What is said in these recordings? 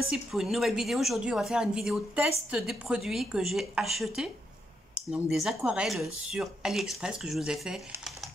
tous, nous voici pour une nouvelle vidéo. Aujourd'hui, on va faire une vidéo test des produits que j'ai achetés. Donc des aquarelles sur AliExpress que je vous ai fait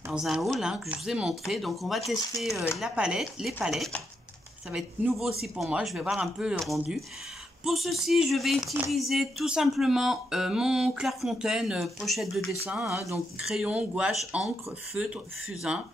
dans un haul hein, que je vous ai montré. Donc on va tester euh, la palette, les palettes. Ça va être nouveau aussi pour moi. Je vais voir un peu le rendu. Pour ceci, je vais utiliser tout simplement euh, mon Clairefontaine euh, pochette de dessin. Hein. donc crayon, gouache, encre, feutre, fusain.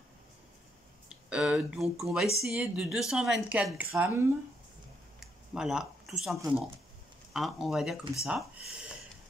donc on va essayer de 224 grammes voilà, tout simplement. Hein, on va dire comme ça.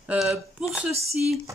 Euh, pour ceci,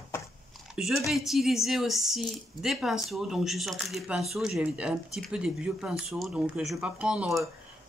je vais utiliser aussi des pinceaux. Donc, j'ai sorti des pinceaux. J'ai un petit peu des vieux pinceaux. Donc, je ne vais pas prendre euh,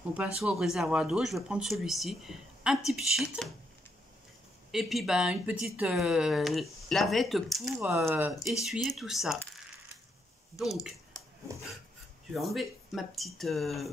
mon pinceau au réservoir d'eau. Je vais prendre celui-ci. Un petit pchit. Et puis, ben, une petite euh, lavette pour essuyer tout ça. Donc, je vais enlever ma petite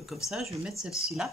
comme ça. Je vais mettre celle-ci là.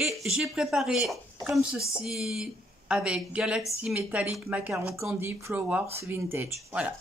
Et j'ai préparé comme ceci avec Galaxy Metallic Macaron Candy Flowers Vintage. Voilà.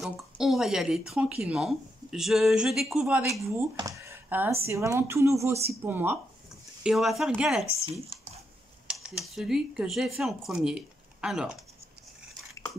Donc on va y aller tranquillement. Je, découvre avec vous. Hein, c'est vraiment tout nouveau aussi pour moi. Et on va faire Galaxy. C'est celui que j'ai fait en premier. Alors,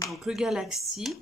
donc le Galaxy,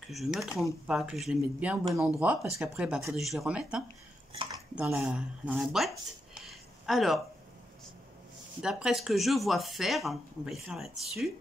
que je ne me trompe pas, que je les mette bien au bon endroit, parce qu'après, il bah, faudrait que je les remette hein, dans, la, dans la boîte. Alors, d'après ce que je vois faire, on va y faire là-dessus,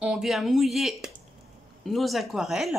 on vient mouiller nos aquarelles.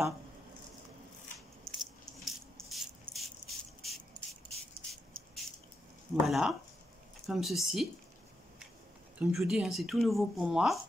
Voilà, comme ceci. Comme je vous dis, hein, c'est tout nouveau pour moi.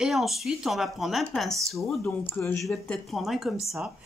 Et ensuite, on va prendre un pinceau. Donc, euh, je vais peut-être prendre un comme ça.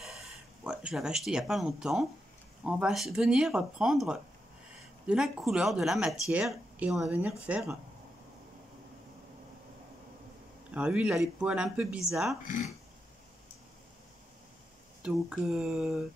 je l'avais acheté il n'y a pas longtemps. On va venir prendre de la couleur, de la matière et on va venir faire. Alors lui il a les poils un peu bizarres. Donc euh,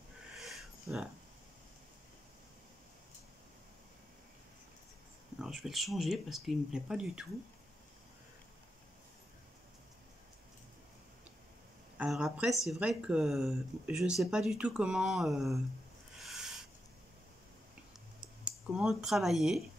voilà. Alors je vais le changer parce qu'il me plaît pas du tout. Alors après c'est vrai que je ne sais pas du tout comment euh, comment travailler.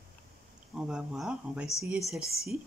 On va voir, on va essayer celle-ci.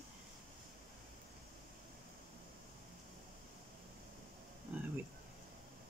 Ah oui,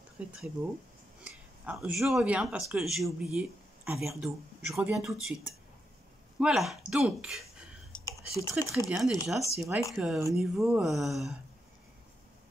très très beau. Je reviens parce que j'ai oublié un verre d'eau. Je reviens tout de suite. Voilà, donc c'est très très bien déjà. C'est vrai qu'au niveau euh,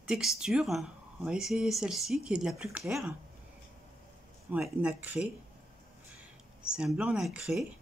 texture, on va essayer celle-ci qui est de la plus claire. Ouais, nacré. C'est un blanc nacré.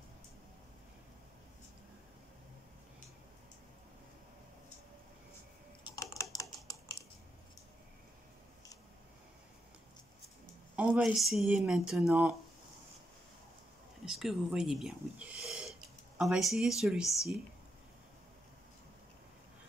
On va essayer maintenant. Est-ce que vous voyez bien? Oui. On va essayer celui-ci.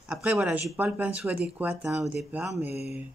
Après, voilà, je n'ai pas le pinceau adéquat hein, au départ, mais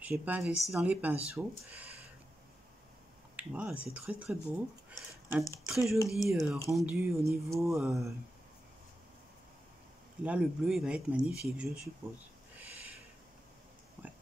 j'ai pas investi dans les pinceaux. C'est très très beau un très joli euh, rendu au niveau... Euh, là, le bleu, il va être magnifique, je suppose. Ouais.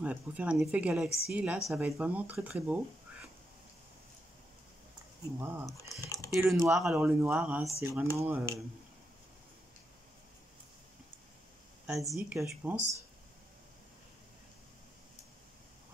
Ouais, pour faire un effet galaxie, là, ça va être vraiment très très beau. Et le noir, alors le noir, hein, c'est vraiment... Euh, basique, je pense.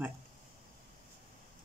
Ouais.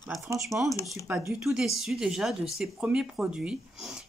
Bah, franchement, je suis pas du tout déçue déjà de ces premiers produits.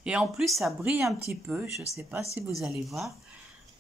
Et en plus, ça brille un petit peu. Je sais pas si vous allez voir.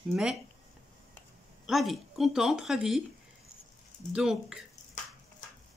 Mais, ravie, contente, ravie. Donc,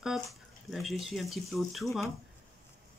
hop, là, je suis un petit peu autour. Hein,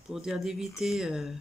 pour dire d'éviter... Euh,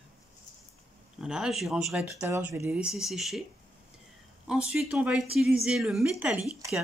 voilà, j'y rangerai tout à l'heure, je vais les laisser sécher. Ensuite, on va utiliser le métallique.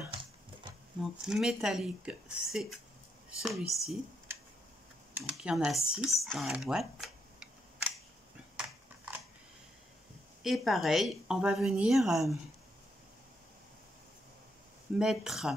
Donc, métallique, c'est celui-ci. Donc, il y en a 6 dans la boîte. Et pareil, on va venir euh, mettre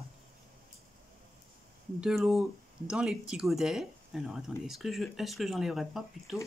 de l'eau dans les petits godets. Alors, attendez, est-ce que je est-ce que j'enlèverai pas plutôt?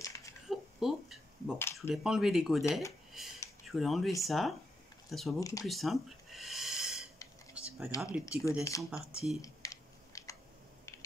Bon, je voulais pas enlever les godets. Je voulais enlever ça ça soit beaucoup plus simple. C'est pas grave, les petits godets sont partis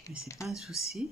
Mais c'est pas un souci.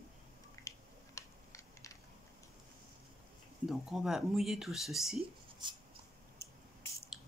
Donc on va mouiller tout ceci.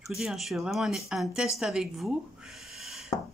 Je vous dis, hein, je fais vraiment un, test avec vous.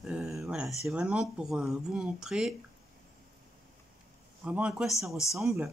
Euh, voilà, c'est vraiment pour euh, vous montrer vraiment à quoi ça ressemble.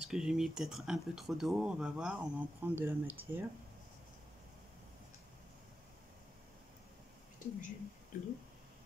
Est-ce que j'ai mis peut-être un peu trop d'eau? On va voir, on va en prendre de la matière.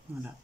Voilà.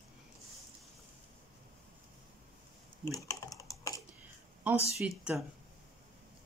Ensuite,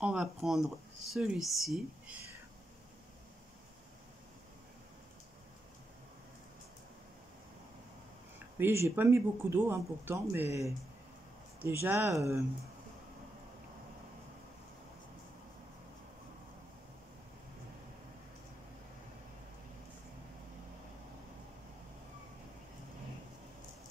on va prendre celui-ci. Oui, j'ai pas mis beaucoup d'eau hein, pourtant, mais déjà... Euh,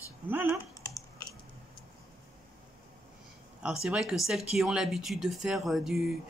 c'est pas mal, hein Alors c'est vrai que celles qui ont l'habitude de faire euh, du,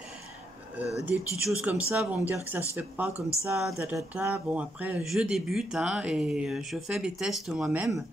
euh, des petites choses comme ça vont me dire que ça se fait pas comme ça, ta, Bon après je débute hein, et euh, je fais mes tests moi-même.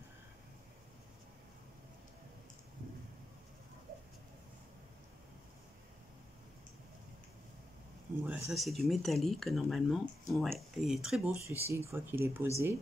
Voilà, ça c'est du métallique normalement. Ouais, il est très beau celui-ci une fois qu'il est posé.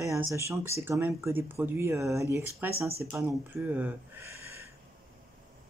Hein, sachant que c'est quand même que des produits euh, AliExpress, hein, c'est pas non plus euh,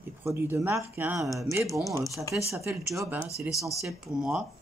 des produits de marque, hein, euh, mais bon, ça fait, ça fait le job, c'est l'essentiel pour moi.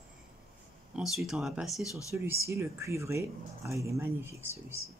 Ensuite, on va passer sur celui-ci, le cuivré. Ah, il est magnifique celui-ci.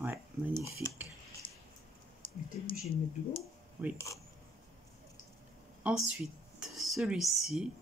Ouais, magnifique. Oui. Ensuite, celui-ci.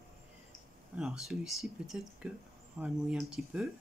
Alors, celui-ci, peut-être que on va un petit peu.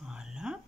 Voilà.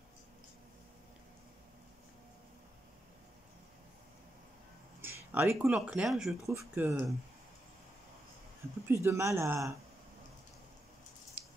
Alors les couleurs claires, je trouve que un peu plus de mal à,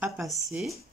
à passer.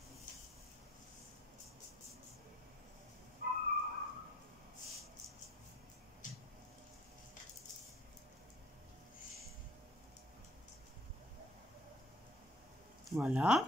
Voilà.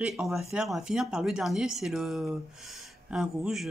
Et on va faire, on va finir par le dernier, c'est le un rouge.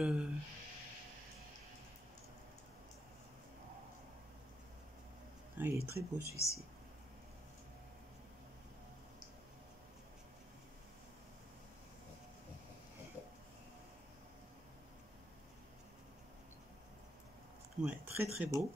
Ah, il est très beau celui-ci. Ouais, très très beau.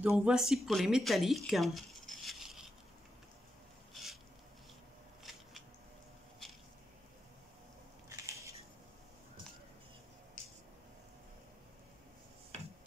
Donc voici pour les métalliques.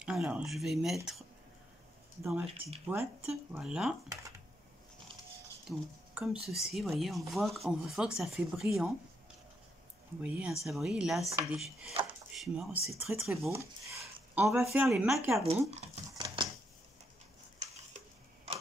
Alors, je vais mettre dans ma petite boîte, voilà. Donc, comme ceci, voyez, on voit, on voit que ça fait brillant. Vous voyez, hein, ça brille. Là, c'est des fumeurs, c'est très très beau. On va faire les macarons.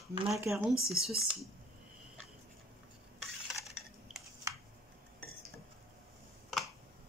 Macarons, c'est ceci.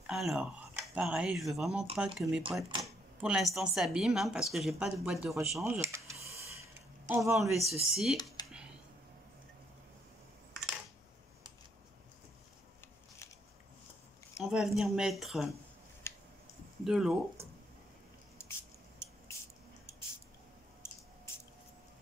Alors, pareil, je veux vraiment pas que mes boîtes pour l'instant, ça abîme hein, parce que j'ai pas de boîte de rechange. On va enlever ceci. On va venir mettre de l'eau.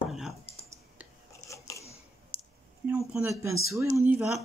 Voilà. Et on prend notre pinceau et on y va.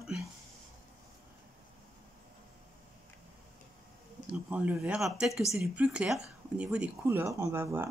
On prendre le vert. Peut-être que c'est du plus clair au niveau des couleurs, on va voir.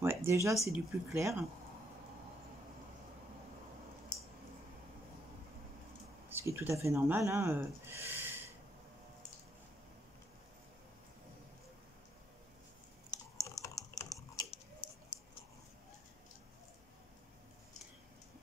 Ouais, déjà c'est du plus clair. Ce qui est tout à fait normal. Hein, euh.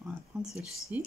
On va prendre celle-ci.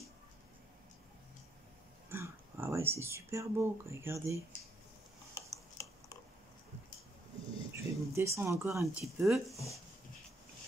Ah ouais, c'est super beau, regardez. Vous descendre encore un petit peu,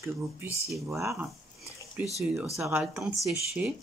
que vous puissiez voir. plus ça aura le temps de sécher.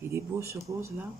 Il est beau ce rose là.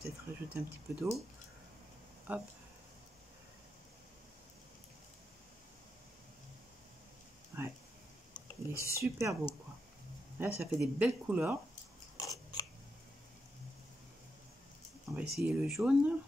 Peut-être rajouter un petit peu d'eau. Hop. Ouais. Il est super beau quoi. Là, ça fait des belles couleurs. On va essayer le jaune.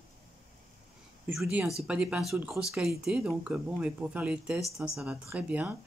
Je vous dis, hein, c'est pas des pinceaux de grosse qualité, donc euh, bon, mais pour faire les tests, hein, ça va très bien.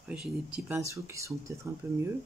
Après, j'ai des petits pinceaux qui sont peut-être un peu mieux.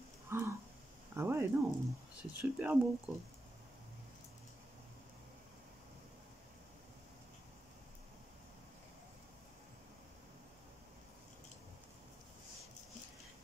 Ah ouais, non, c'est super beau, quoi.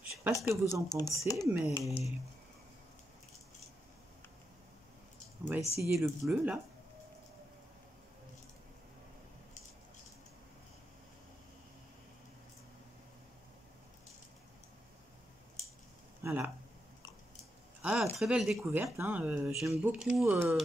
Je sais pas ce que vous en pensez, mais... On va essayer le bleu, là. Voilà. Ah, très belle découverte. Hein. Euh, j'aime beaucoup euh,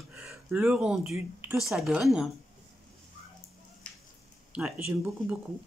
le rendu que ça donne. J'aime beaucoup, beaucoup.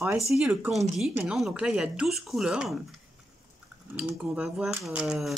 On va essayer le candy maintenant. Donc là, il y a 12 couleurs. Donc on va voir euh,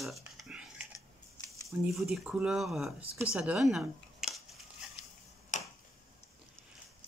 au niveau des couleurs ce que ça donne.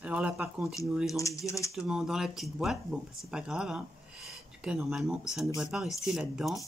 Alors là, par contre, ils nous les ont mis directement dans la petite boîte. Bon, bah, c'est pas grave. Hein cas, normalement, ça ne devrait pas rester là-dedans.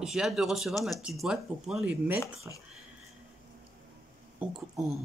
J'ai hâte de recevoir ma petite boîte pour pouvoir les mettre en,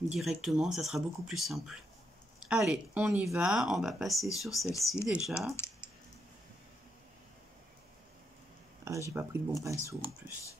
directement. Ça sera beaucoup plus simple. Allez, on y va. On va passer sur celle-ci déjà. Ah, j'ai pas pris le bon pinceau en plus.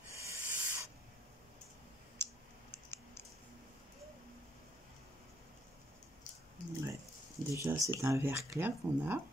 Ouais. Déjà, c'est un vert clair qu'on a.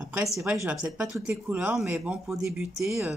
Après, c'est vrai que je n'aurai peut-être pas toutes les couleurs, mais bon, pour débuter... Euh,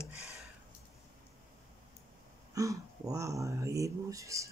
waouh, il est beau celui-ci.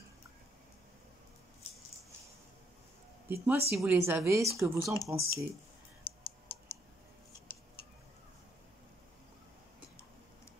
Dites-moi si vous les avez, ce que vous en pensez.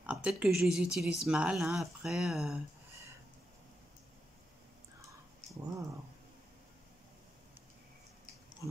Alors peut-être que je les utilise mal, hein, après... Euh, waouh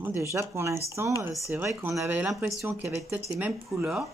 déjà pour l'instant, euh, c'est vrai qu'on avait l'impression qu'il y avait peut-être les mêmes couleurs.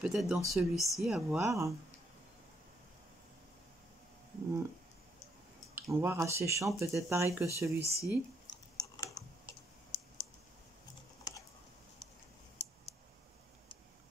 Peut-être dans celui-ci, à voir. Hmm. On voit rasséchant, peut-être pareil que celui-ci.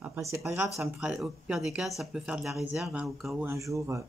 Après, c'est pas grave, au pire des cas, ça peut faire de la réserve, hein, au cas où un jour... Euh,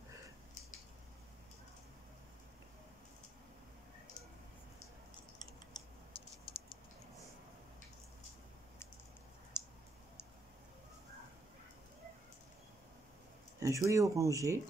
un joli orangé.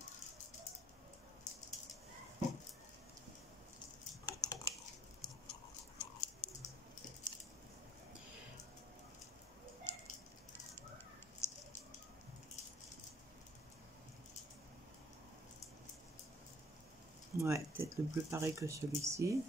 Ouais, peut-être le bleu pareil que celui-ci.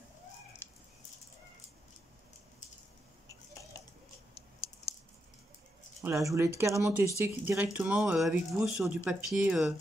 Voilà, je voulais carrément tester directement euh, avec vous sur du papier euh,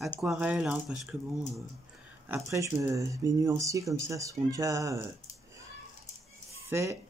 aquarelle, hein, parce que bon, euh, après je me, mes nuanciers comme ça sont déjà faits.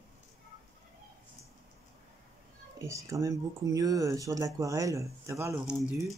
Et c'est quand même beaucoup mieux sur de l'aquarelle d'avoir le rendu.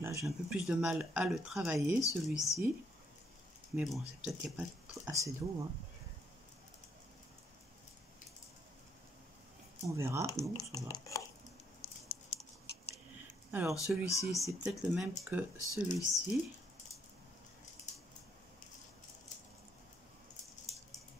là, j'ai un peu plus de mal à le travailler, celui-ci. Mais bon, c'est peut-être qu'il n'y a pas assez d'eau. Hein. On verra. Non, ça va. Alors, celui-ci, c'est peut-être le même que celui-ci.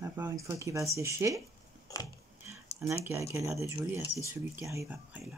Va voir une fois qu'il va sécher. Il y en a un qui a, l'air d'être joli, c'est celui qui arrive après, là.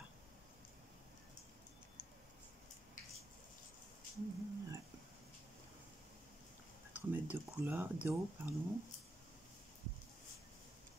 Pas de couleur, d'eau, pardon.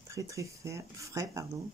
Très très frais pardon.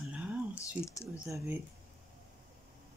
Ensuite, vous avez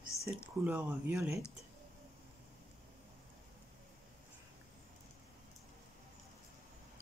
cette couleur violette.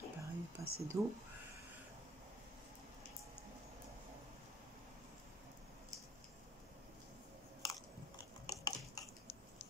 Pareil, passer d'eau.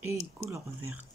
Et couleur verte.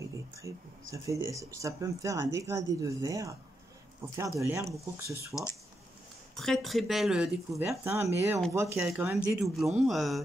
il est beau. Ça peut me faire un dégradé de vert pour faire de l'herbe ou quoi que ce soit. Très très belle euh, découverte, hein, mais on voit qu'il y a quand même des doublons euh,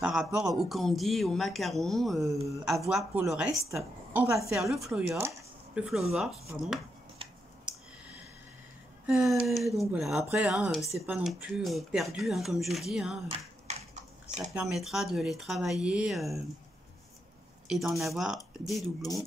par rapport au candy, au macaron, euh, à voir pour le reste. On va faire le flower, le flower, pardon. donc voilà, après, hein, c'est pas non plus perdu, hein, comme je dis. ça permettra de les travailler d'en avoir des doublons.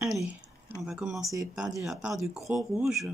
Allez, on va commencer par déjà par du gros rouge.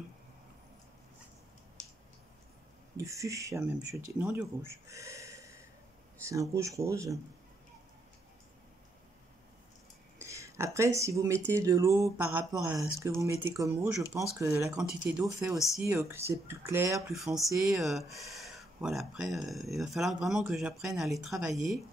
Du fuchsia même, je dis. Non, du rouge. C'est un rouge rose. Après, si vous mettez de l'eau par rapport à ce que vous mettez comme eau, je pense que la quantité d'eau fait aussi euh, que c'est plus clair, plus foncé. Euh, voilà, après, euh, il va falloir vraiment que j'apprenne à les travailler.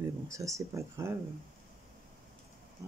Mais bon, ça, c'est pas grave.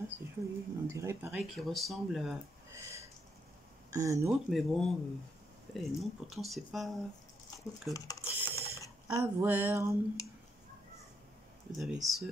c'est joli. On dirait pareil qu'il ressemble à un autre, mais bon, euh, eh non, pourtant, c'est pas... que À voir. Vous avez ce...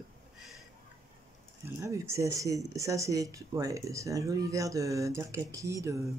Voilà, vu que c'est assez... Ça, c'est... Ouais, c'est un joli vert de vert kaki de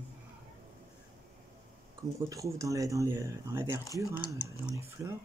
qu'on retrouve dans la, dans, dans la verdure, hein, dans les fleurs.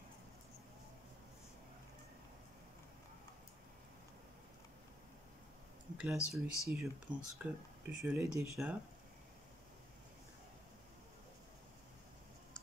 Donc là, celui-ci, je pense que je l'ai déjà.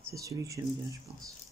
C'est celui que j'aime bien, je pense.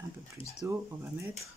un peu plus d'eau, on va mettre.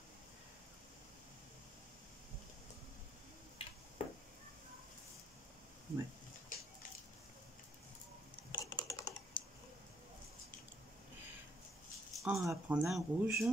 On va un rouge.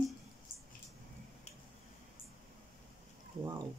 Waouh.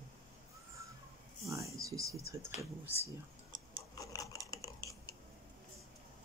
Ouais, celui-ci est très très beau aussi. Hein.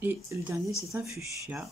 Et le dernier, c'est un fuchsia.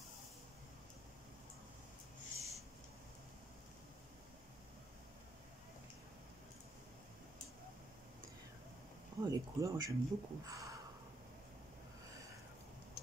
Oh, les couleurs, j'aime beaucoup.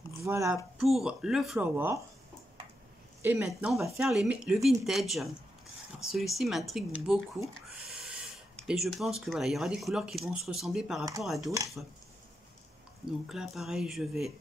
Voilà pour le flower. Et maintenant, on va faire les, le vintage. Celui-ci m'intrigue beaucoup. Et je pense que voilà, il y aura des couleurs qui vont se ressembler par rapport à d'autres. Donc là, pareil, je vais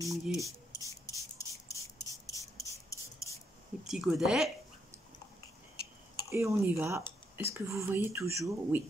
mouiller les petits godets. Et on y va. Est-ce que vous voyez toujours? Oui.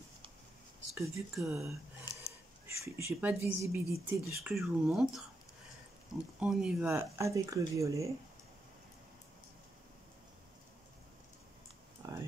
Parce que vu que je n'ai pas de visibilité de ce que je vous montre, donc on y va avec le violet.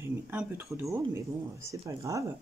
J'ai mis un peu trop d'eau, mais bon, c'est pas grave.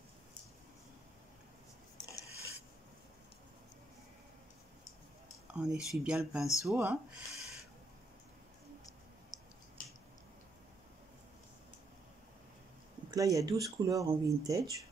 On essuie bien le pinceau. Hein. Donc là, il y a 12 couleurs en vintage.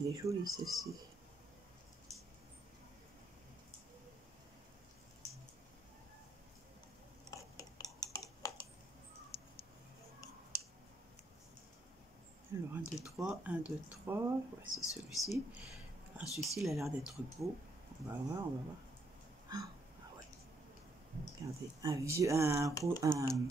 Il est joli ceci. Alors 1, 2, 3, 1, 2, 3, c'est celui-ci. Ah, celui-ci, il a l'air d'être beau. On va voir, on va voir. Ah, ah ouais. Regardez, un vieux, un, un,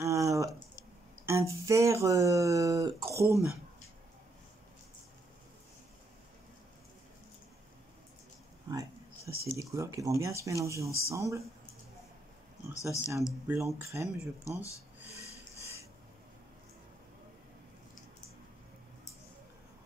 un, un vert euh, chrome. C'est des couleurs qui vont bien se mélanger ensemble. Alors ça, c'est un blanc crème, je pense.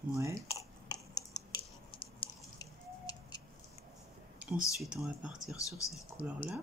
Ouais. Ensuite, on va partir sur cette couleur-là.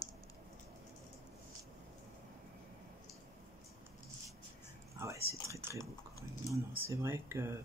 Ah ouais, c'est très très beau quand même. Non, non, c'est vrai que...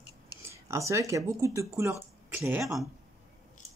Alors c'est vrai qu'il y a beaucoup de couleurs claires.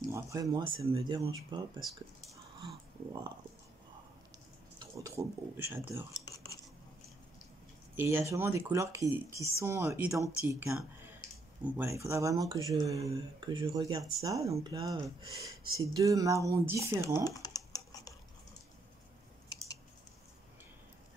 Bon, après, moi, ça me dérange pas parce que... Waouh Trop trop beau, j'adore. Et il y a sûrement des couleurs qui, sont euh, identiques. Hein. Donc voilà, il faudra vraiment que je, que je regarde ça. Donc là, euh, c'est deux marrons différents.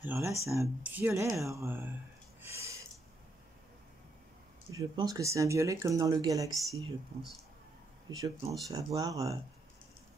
Alors là, c'est un violet. Alors, euh, je pense que c'est un violet comme dans le Galaxy, je pense. Je pense avoir... Euh,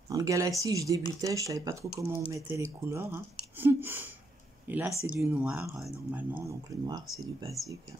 dans le Galaxy, je débutais, je savais pas trop comment on mettait les couleurs. Hein. Et là, c'est du noir, euh, normalement. Donc le noir, c'est du basique.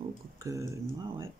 Oh, que noir, ouais.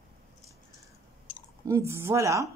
Donc voilà.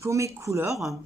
pour mes couleurs.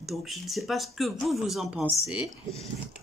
Donc, je ne sais pas ce que vous, vous en pensez.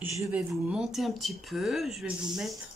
Je vais vous monter un petit peu. Je vais vous mettre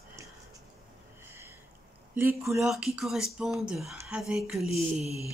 les couleurs qui correspondent avec les...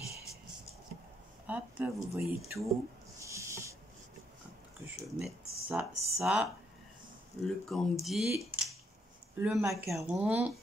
Hop, vous voyez tout. que je mette ça, ça. Le candy, le macaron.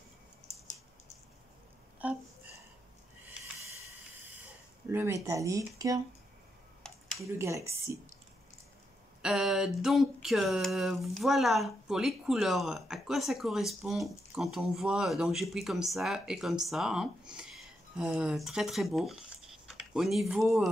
Hop. Le métallique et le galaxie. Euh, donc euh, voilà pour les couleurs, à quoi ça correspond quand on voit, donc j'ai pris comme ça et comme ça, hein. euh, très très beau. Au niveau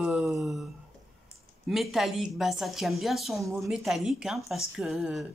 métallique, bah, ça tient bien son mot métallique, hein, parce que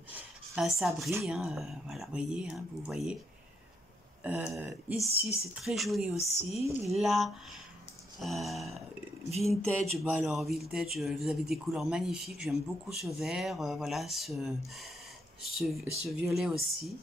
bah, ça brille, hein, voilà, voyez, vous voyez. ici c'est très joli aussi, là Vintage, bah alors vintage, euh, vous avez des couleurs magnifiques, j'aime beaucoup ce vert, euh, voilà, ce, violet aussi.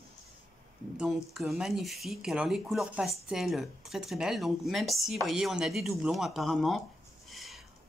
Donc euh, magnifique, alors les couleurs pastel, très très belles, donc même si, vous voyez, on a des doublons apparemment,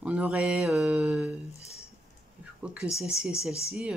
on aurait, je crois que celle-ci et celle-ci,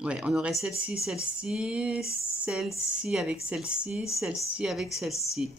ouais, on aurait celle-ci, celle-ci, celle-ci avec celle-ci, celle-ci avec celle-ci.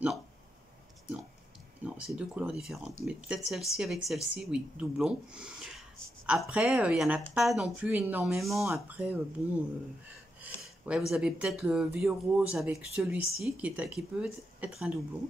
Non, non, c'est deux couleurs différentes. Mais peut-être celle-ci avec celle-ci, oui, doublon. Après, euh, il n'y en a pas non plus énormément. Après, euh, bon, euh, ouais, vous avez peut-être le vieux rose avec celui-ci qui, qui peut être un doublon.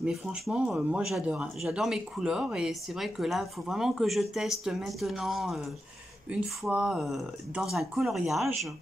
Mais franchement, moi j'adore. Hein. J'adore mes couleurs et c'est vrai que là, il faut vraiment que je teste maintenant une fois dans un coloriage.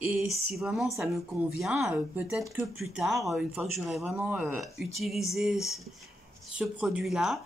Et si vraiment ça me convient, euh, peut-être que plus tard, euh, une fois que j'aurai vraiment euh, utilisé ce produit-là,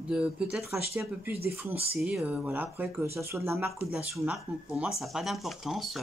de peut-être acheter un peu plus défoncé. voilà, après que ça soit de la marque ou de la sous-marque, pour moi, ça n'a pas d'importance.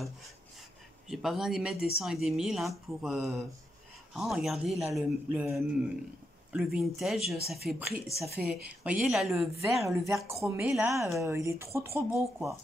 J'ai pas besoin d'y mettre des 100 et des 1000 hein, pour... Oh, regardez, là, le, le, vintage, ça fait... Ça fait voyez, là, le vert, le vert chromé, là, il est trop, trop beau, quoi.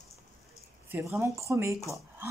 Il fait vraiment chromé, quoi. Oh,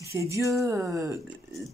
il fait vieux euh,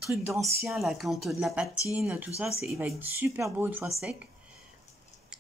truc d'ancien, là, quand de la patine, tout ça, il va être super beau une fois sec.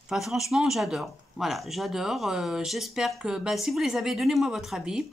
Enfin, franchement, j'adore. Voilà, j'adore. Euh, j'espère que, bah, si vous les avez, donnez-moi votre avis.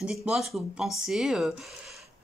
Dites-moi ce que vous pensez. Euh,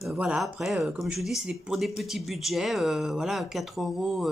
voilà, après, comme je vous dis, c'est pour des petits budgets. voilà, 4 euros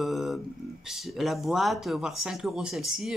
la boîte, voire 5 euros celle-ci.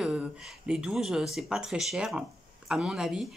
les 12, c'est pas très cher, à mon avis,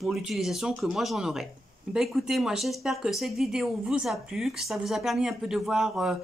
pour l'utilisation que moi j'en aurais. Ben écoutez, moi j'espère que cette vidéo vous a plu, que ça vous a permis un peu de voir euh,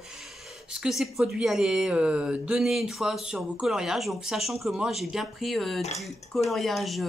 ce que ces produits allaient euh, donner une fois sur vos coloriages. Donc sachant que moi j'ai bien pris euh, du coloriage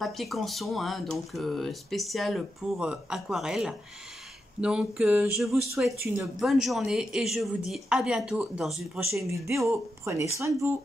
papier canson, hein, donc spécial pour aquarelle. Donc je vous souhaite une bonne journée et je vous dis à bientôt dans une prochaine vidéo. Prenez soin de vous.